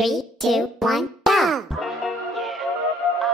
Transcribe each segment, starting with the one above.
Three, two, one, go! Yeah.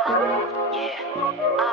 Uh, yeah.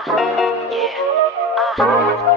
Uh, yeah. Uh.